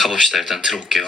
가봅시다. 일단 들어볼게요.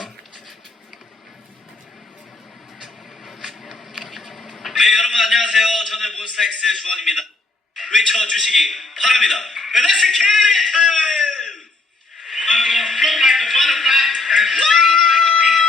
네 여러분 안녕하세요. 저는 몬스타엑스의 주원입니다. 외쳐 주시기 바랍니다. Let's get it! I'm gonna float like a butterfly and sing like a bee.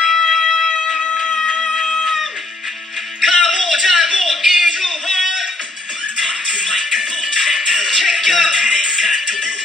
가보자고 이주헌 check it check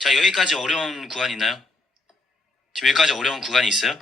자, 여기까지 어려운 구간 있나요? 지금 여기까지 어려운 구간이 있어요?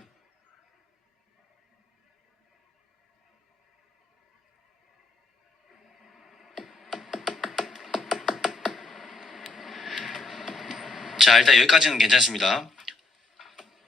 자, 일단 여기까지는 괜찮습니다.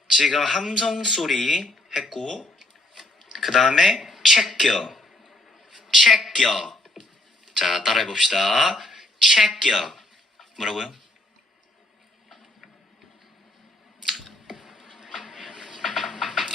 지금 함성 소리 했고, 그 다음에 체겨, 체겨. 자, 따라해 봅시다. 체겨. 뭐라고요?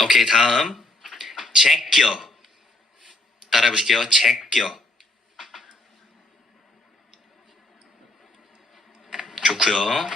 오케이 다음. 제껴. 따라해 보실게요. 제껴. 좋고요.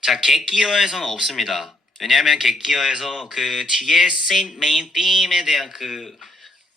자 객기어에서는 없습니다. 왜냐하면 객기어에서 그 뒤에 Saint Main Theme에 대한 그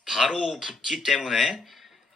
바로 붙기 때문에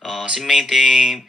어, Saint Main Theme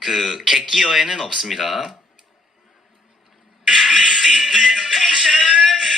그 객기어에는 없습니다.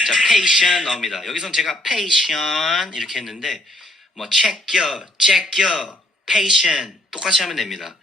자, patient 나옵니다. 여기선 제가 patient 이렇게 했는데 뭐 check여, check여, patient 똑같이 하면 됩니다.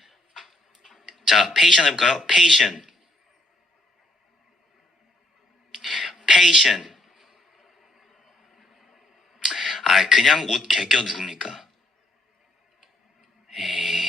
자, patient 해볼까요? patient, patient. 아, 그냥 옷 개껴 누굽니까? 에이.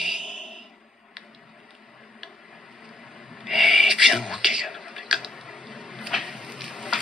에이, 그냥 어떻게 얘기하는 겁니까?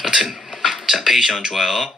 여튼, 자, 페이션 좋아요.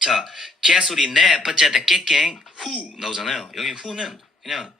자, 제 소리 네, 번째다 깨깽, 후 나오잖아요. 여기 후는 그냥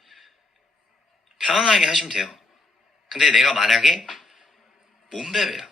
편안하게 하시면 돼요. 근데 내가 만약에 몸베베야.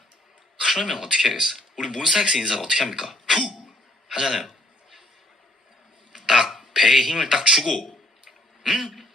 그러면 어떻게 하겠어? 우리 몬스타엑스 인사 어떻게 합니까? 후! 하잖아요. 딱 배에 힘을 딱 주고, 응?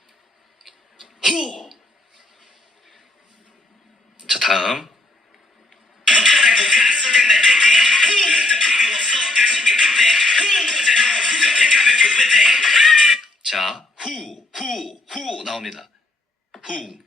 후! 자, 다음. 자, 후, 후, 후 나옵니다. 후.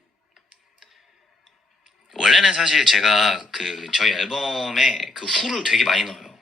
원래는 사실 제가 그 저희 앨범에 그 후를 되게 많이 넣어요.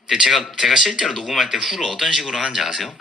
근데 제가 제가 실제로 녹음할 때 후를 어떤 식으로 하는지 아세요?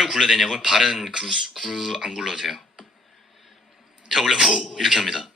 발을 굴려야 되냐고요? 발은 그, 그, 안 굴러도 돼요. 제가 원래 후! 이렇게 합니다.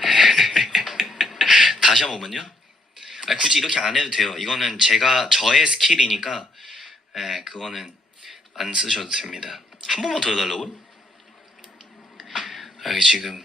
다시 한 번만요. 아니, 굳이 이렇게 안 해도 돼요. 이거는 제가 저의 스킬이니까 예, 그거는 안 쓰셔도 됩니다. 한 번만 더 해달라고요? 아, 이게 지금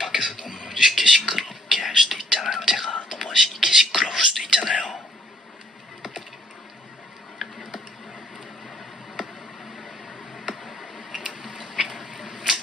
밖에서 너무 이렇게 시끄럽게 할 수도 있잖아요. 제가 너무 이렇게 시끄러울 수도 있잖아요.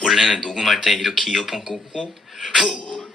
원래는 녹음할 때 이렇게 이어폰 꽂고 후!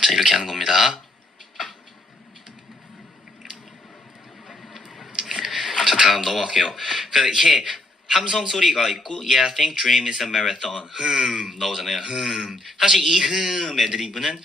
자 이렇게 하는 겁니다. 자 다음 넘어갈게요. 그 이게 함성 소리가 있고 Yeah, I think dream is a marathon. 흠 나오잖아요. 흠 사실 이흠 애드리브는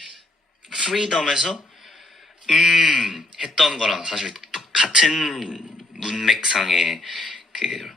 프리덤에서 음 했던 거랑 사실 똑같은 문맥상의 그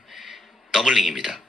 더블링입니다.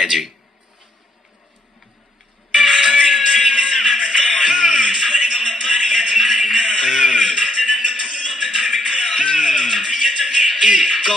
애드립. 음. 음. We. 자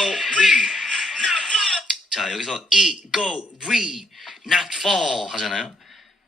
여기서 ego we, not fall 하잖아요.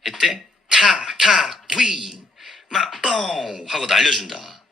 이때 타 타 we, 막 뻥 하고 날려준다.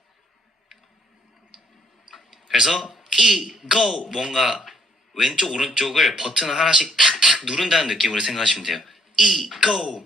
그래서 ego 뭔가 왼쪽 오른쪽을 버튼 하나씩 탁탁 누른다는 느낌으로 생각하시면 돼요. 이거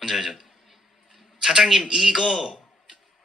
뭔지 알죠? 사장님 이거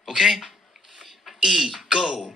오케이? 이거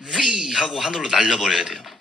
위 하고 하늘로 날려버려야 돼요.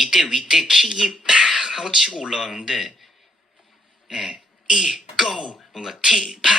이때 위때 킥이 팍 하고 치고 올라가는데 예 이거 뭔가 티팡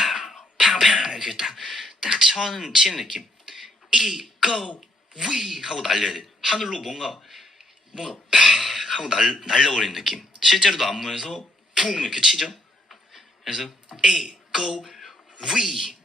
팡팡! 이렇게 딱 딱 쳐는 치는 느낌. 이거 위! 하고 날려야 돼. 하늘로 뭔가 뭔가 팍 하고 날 날려버리는 느낌. 실제로도 안무에서 붕! 이렇게 치죠. 그래서 A go we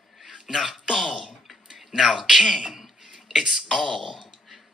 now fall. Now king. It's all.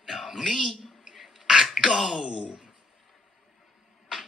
Now me go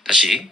다시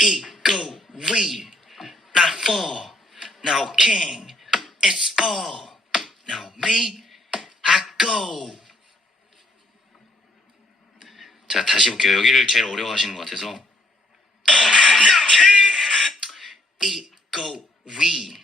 E go we not fall now king it's all now me I go 자 다시 볼게요 여기를 제일 어려워하시는 것 같아서. E go we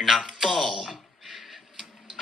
not fall.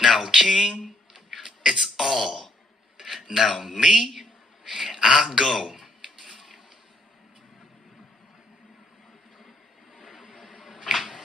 Now king, it's all. Now me, I go.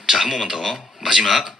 자, 한 번만 더. 마지막.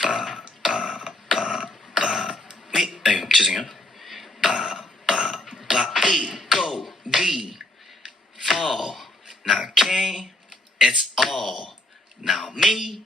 빠, 빠, 빠, 빠, 미. 아유, 죄송해요. 빠, 빠, 빠, E go we fall. Now king, it's all. Now me,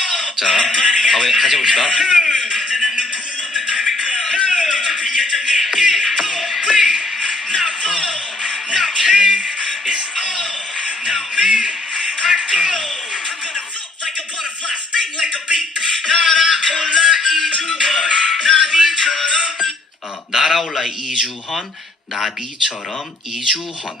이주헌, 나비처럼 이주헌.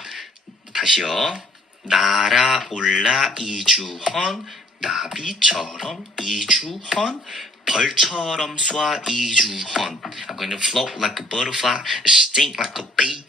다시요. 날아올라 이주헌, 나비처럼 이주헌, 벌처럼 쏴 이주헌. I'm going to float like a butterfly, sting like a bee.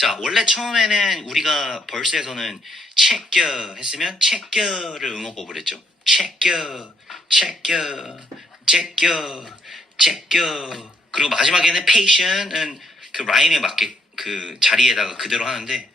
자, 원래 처음에는 우리가 벌스에서는 체껴 했으면 체껴를 응어법을 했죠. 체껴, 체껴, 체껴, 체껴. 그리고 마지막에는 patient은 그 라임에 맞게 그 자리에다가 그대로 하는데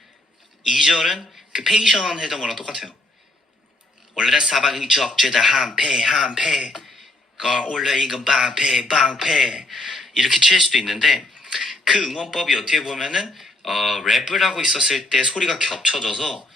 2절은 그 patient 했던 거랑 똑같아요. 원래는 사방이 적재다 한패 한패 거 원래 이건 방패 방패 이렇게 칠 수도 있는데 그 응원법이 어떻게 보면은 어, 랩을 하고 있었을 때 소리가 겹쳐져서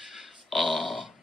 어,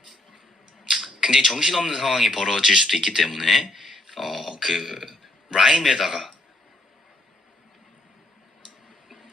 굉장히 정신없는 상황이 벌어질 수도 있기 때문에 어, 그 라임에다가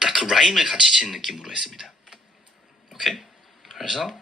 딱 그 라임을 같이 치는 느낌으로 했습니다. 오케이? 그래서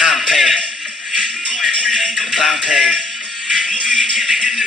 한패 방패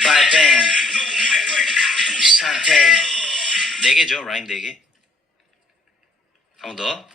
빨뺑 상태 네 개죠 라임 네 개. 한 번 더.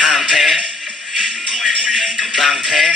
한패 방패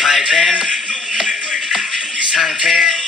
빨뺑 상태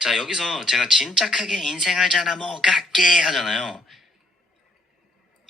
자 여기서 제가 진짜 크게 인생 알잖아 뭐 같게 하잖아요.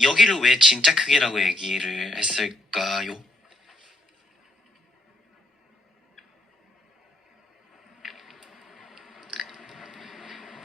여기를 왜 진짜 크게라고 얘기를 했을까요?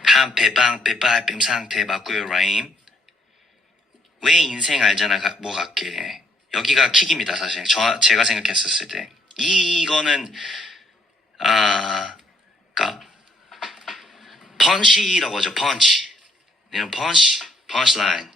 한패 방패 빨뱀 상태 맞고요 라임. 왜 인생 알잖아 가- 뭐 같게. 여기가 킥입니다 사실. 저 제가 생각했었을 때. 이거는 아 그니까 펀치라고 하죠. 펀치 이런 펀치 펀치 라인.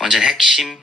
완전 핵심.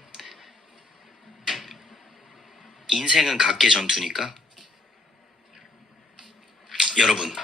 인생은 각계 전투니까. 여러분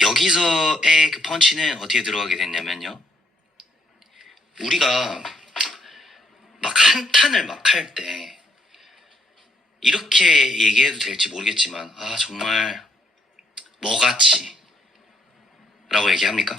여기서의 그 펀치는 어떻게 들어가게 됐냐면요. 우리가 한탄을 막 할 때 이렇게 얘기해도 될지 모르겠지만 아 정말 뭐같이 라고 얘기합니까?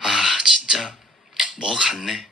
아 진짜 뭐 같네.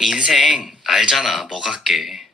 인생 알잖아 뭐 같게.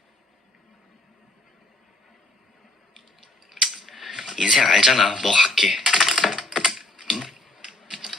인생 알잖아 뭐 같게 응?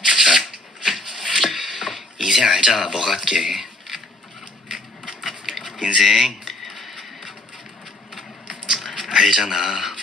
자 인생 알잖아 뭐 같게. 인생. 알잖아.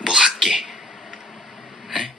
뭐 같게. 에?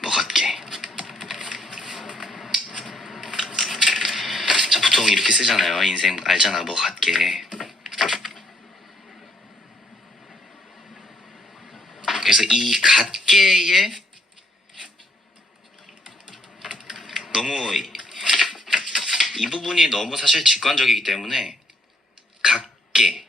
뭐 같게. 자 보통 이렇게 쓰잖아요. 인생 알잖아 뭐 같게. 그래서 이 갓게에 너무 이- 이 부분이 너무 사실 직관적이기 때문에 갓게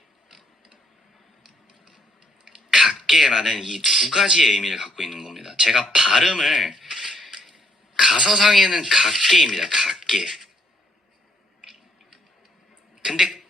갓게라는 이 두 가지의 의미를 갖고 있는 겁니다. 제가 발음을 가사상에는 갓게입니다. 갓게. 근데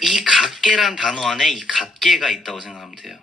이 갓게란 단어 안에 이 갓게가 있다고 생각하면 돼요.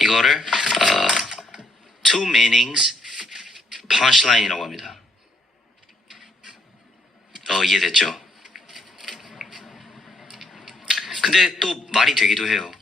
이거를 어, two meanings punchline이라고 합니다. 어 이해됐죠? 근데 또 말이 되기도 해요.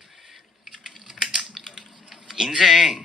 인생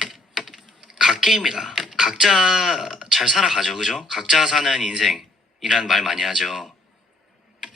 각계입니다. 각자 잘 살아가죠, 그죠? 각자 사는 인생이란 말 많이 하죠.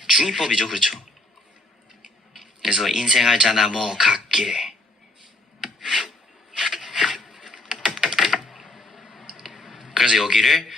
중의법이죠, 그렇죠? 그래서 인생 알잖아, 뭐 각계. 그래서 여기를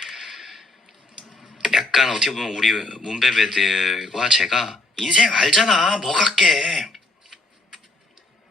약간 어떻게 보면 우리 문베베들과 제가 인생 알잖아. 뭐 갈게.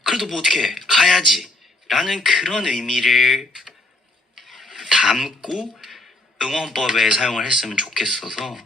그래도 뭐 어떻게 가야지. 라는 그런 의미를 담고 응원법에 사용을 했으면 좋겠어서.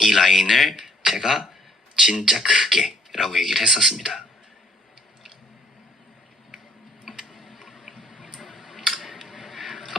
이 라인을 제가 진짜 크게 라고 얘기를 했었습니다.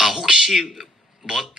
아 혹시 뭐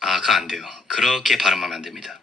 아, 그거 안 돼요. 그렇게 발음하면 안 됩니다.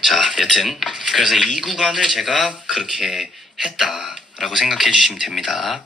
자, 여튼 그래서 이 구간을 제가 그렇게 했다라고 생각해 주시면 됩니다.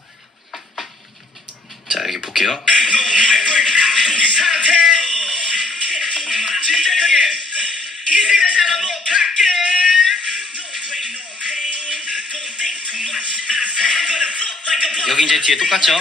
자, 여기 볼게요. 여기 이제 뒤에 똑같죠?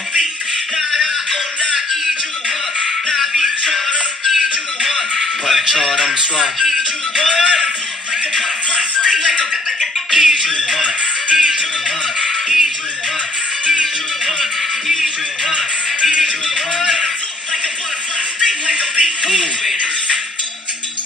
벌처럼 쏴.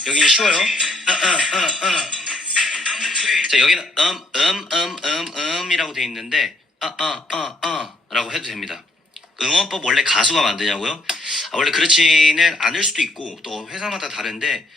여기는 쉬워요. 아, 아, 아, 아. 자, 여기는 음, 음, 음, 음, 음이라고 돼 있는데, 아, 아, 아, 아, 라고 해도 됩니다. 응원법 원래 가수가 만드냐고요? 아, 원래 그렇지는 않을 수도 있고, 또 회사마다 다른데,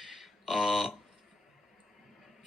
어,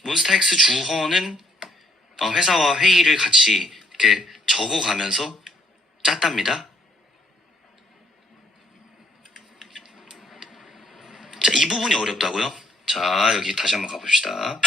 몬스타엑스 주헌은 어, 회사와 회의를 같이 이렇게 적어가면서 짰답니다. 자, 이 부분이 어렵다고요? 자, 여기 다시 한번 가봅시다.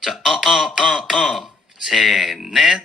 자, 아, 아, 아, 아. 셋, 넷.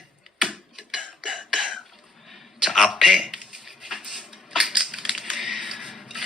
자, 앞에.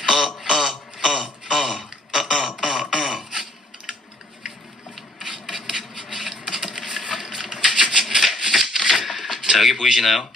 어, 어, 어, 어, 어, 어, 어, 어. 자, 여기 보이시나요?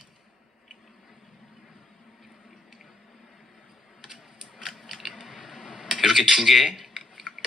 이렇게 두 개,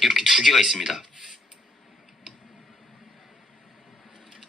이렇게 두 개가 있습니다.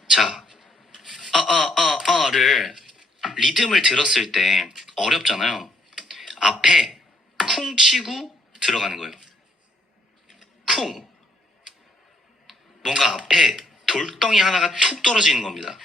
자, 아, 아, 아, 아를 리듬을 들었을 때 어렵잖아요. 앞에 쿵 치고 들어가는 거예요. 쿵. 뭔가 앞에 돌덩이 하나가 툭 떨어지는 겁니다.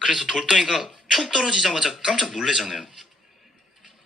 그래서 돌덩이가 툭 떨어지자마자 깜짝 놀래잖아요.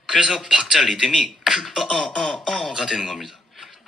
그래서 박자 리듬이 극, 어, 어, 어, 되는 겁니다.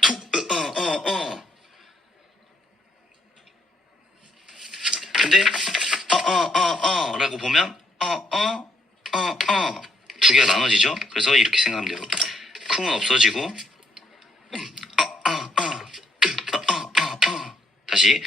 툭, 어, 어, 어, 어. 근데, 어, 어, 어, 어, 라고 보면, 어, 어, 어, 어. 두 개가 나눠지죠? 그래서 이렇게 생각하면 돼요. 쿵은 없어지고, 음, 어, 어, 어, 으, 어, 어, 어, 어. 다시,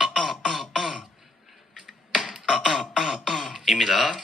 어, 어, 어, 어. 어, 어, 어, 어. 입니다.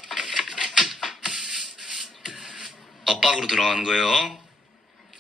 엇박으로 들어가는 거예요.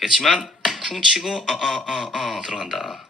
그렇지만, 쿵 치고, 어, 어, 어, 어, 들어간다.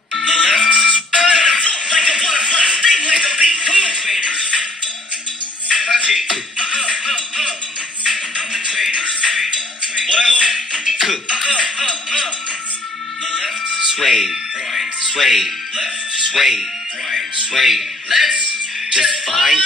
다시. 뭐라고? 크, sway, sway, sway, sway. Just fight.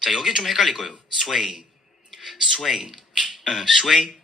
자, 여기 좀 헷갈릴 거예요. sway, sway, 어, sway,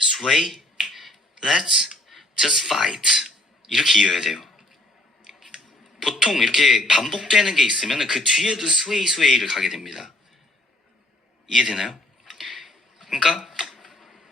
sway. Let's just fight. 이렇게 이어야 돼요. 보통 이렇게 반복되는 게 있으면 그 뒤에도 sway, sway를 가게 됩니다. 이해되나요? 그러니까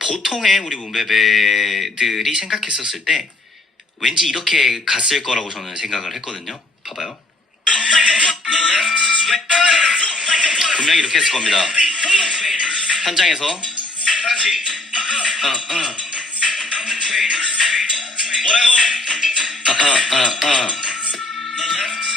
보통의 우리 문베베들이 생각했었을 때 왠지 이렇게 갔을 거라고 저는 생각을 했거든요. 봐봐요. 분명히 이렇게 했을 겁니다. 현장에서. 어, 어, 뭐라고? 어, 어, 어, 어.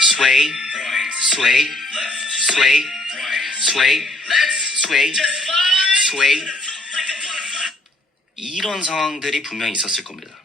sway, sway, sway, sway, sway, sway. 이런 상황들이 분명히 있었을 겁니다.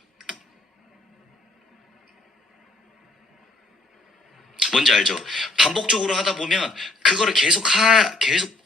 뭔지 알죠? 반복적으로 하다 보면 그거를 계속 하, 계속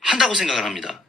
한다고 생각을 합니다.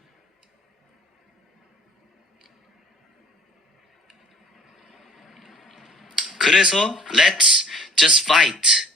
그래서 let's just fight.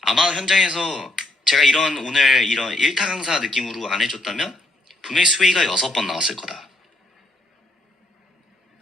아마 현장에서 제가 이런 오늘 이런 일타 강사 느낌으로 안 해줬다면 분명히 스웨이가 여섯 번 나왔을 거다.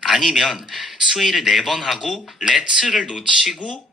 아니면 스웨이를 네 번 하고 let's를 놓치고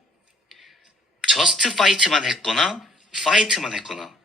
just fight만 했거나 fight만 했거나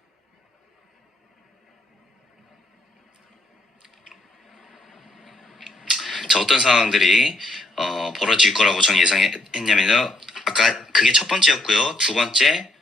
자 어떤 상황들이 어, 벌어질 거라고 저는 예상했냐면요. 아까 그게 첫 번째였고요. 두 번째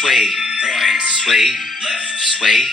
sway. Sway. Sway.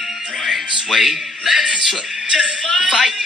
Sway. Sway. Fight.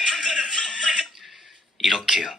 이렇게요.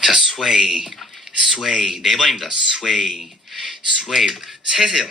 자 sway. Sway. 네 번입니다. Sway sway 세세요.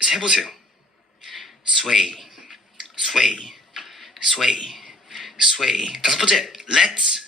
세 보세요. sway sway sway sway 다섯 번째 let's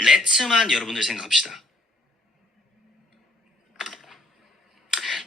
let's만 여러분들 생각합시다.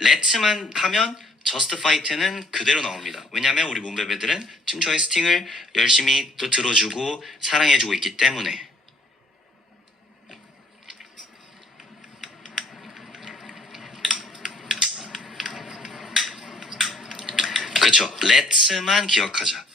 let's만 하면 just fight는 그대로 나옵니다. 왜냐하면 우리 몸베베들은 저의 스팅을 열심히 또 들어주고 사랑해주고 있기 때문에 그렇죠. let's만 기억하자.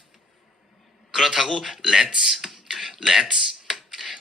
그렇다고 let's, let's,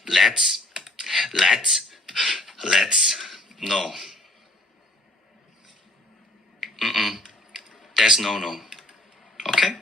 let's, let's, let's, no. Mm-mm. That's no no. Okay?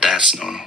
That's no no.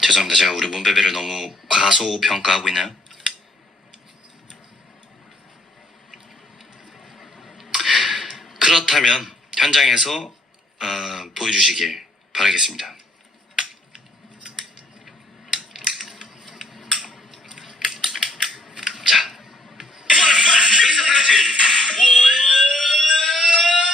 죄송합니다. 제가 우리 문베베를 너무 과소평가하고 있나요? 그렇다면 현장에서 어, 보여주시길 바라겠습니다. 자.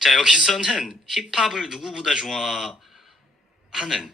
자 여기서는 힙합을 누구보다 좋아 하는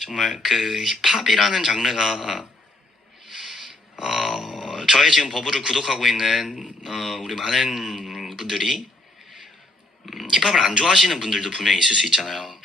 정말 그 힙합이라는 장르가 어, 저 저의 지금 버블을 구독하고 있는 어, 우리 많은 분들이 음, 힙합을 안 좋아하시는 분들도 분명히 있을 수 있잖아요.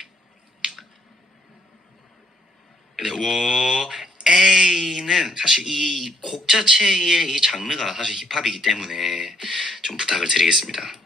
근데 워 A는 사실 이 곡 자체의 이 장르가 사실 힙합이기 때문에 좀 부탁을 드리겠습니다.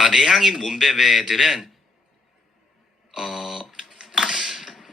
아 내향인 몸베베들은 어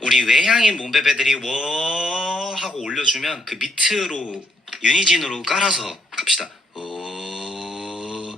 우리 외향인 몸베베들이 워 하고 올려주면 그 밑으로 유니진으로 깔아서 갑시다. 오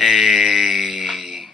에이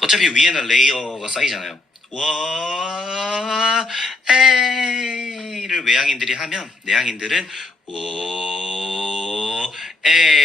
어차피 위에는 레이어가 쌓이잖아요. 와 에이를 외향인들이 하면 내향인들은 오 에이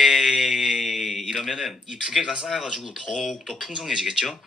이러면은 이 두 개가 쌓여가지고 더욱 더 풍성해지겠죠?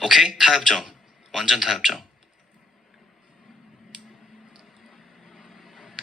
오케이 타협점 완전 타협점.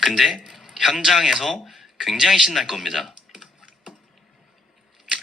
근데 현장에서 굉장히 신날 겁니다.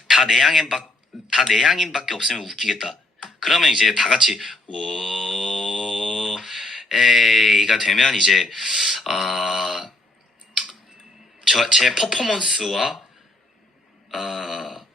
다 내향인 밖, 다 내향인밖에 없으면 웃기겠다. 그러면 이제 다 같이 오 에이가 되면 이제 아 저 제 퍼포먼스와 어,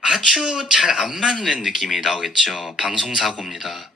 아주 잘 안 맞는 느낌이 나오겠죠. 방송 사고입니다.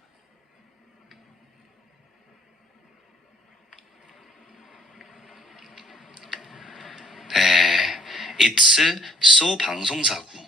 네, it's so 방송 사고.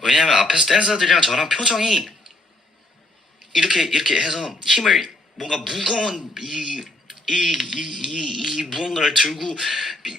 왜냐면 앞에서 댄서들이랑 저랑 표정이 이렇게 이렇게 해서 힘을 뭔가 무거운 이 이 이 이 이 무언가를 들고 이-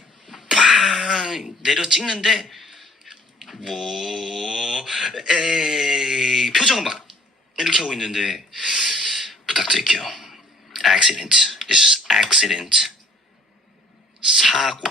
빵 내려 찍는데 뭐 에이 표정은 막 이렇게 하고 있는데 부탁드릴게요. accident. Is accident. 사고.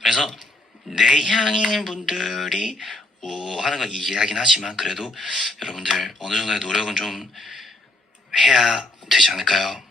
그래서 내향인 분들이 오 하는 건 이해하긴 하지만 그래도 여러분들 어느 정도의 노력은 좀 해야 되지 않을까요?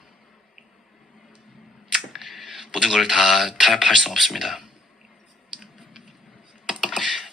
모든 걸 다 타협할 수는 없습니다.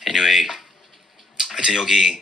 Anyway, 하여튼 여기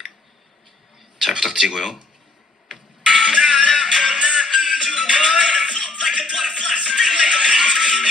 잘 부탁드리고요.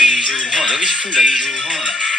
이주헌 여기 싶습니다. 이주헌.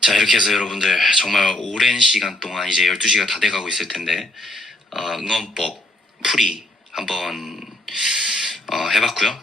자 이렇게 해서 여러분들 정말 오랜 시간 동안 이제 12시가 다 돼가고 있을 텐데 어, 응원법 풀이 한번 어, 해봤고요.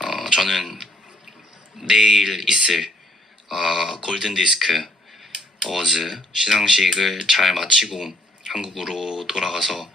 어, 저는 내일 있을 어, 골든디스크 어워즈 시상식을 잘 마치고 한국으로 돌아가서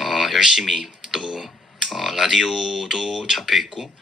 어, 열심히 또 어, 라디오도 잡혀 있고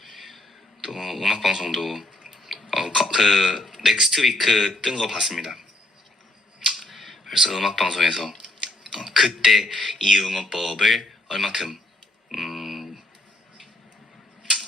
또 음악 방송도 어, 거- 그 넥스트 위크 뜬 거 봤습니다. 그래서 음악 방송에서 어, 그때 이 응원법을 얼마큼 음,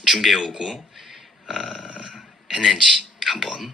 준비해 오고 어, 했는지 한번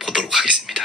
보도록 하겠습니다.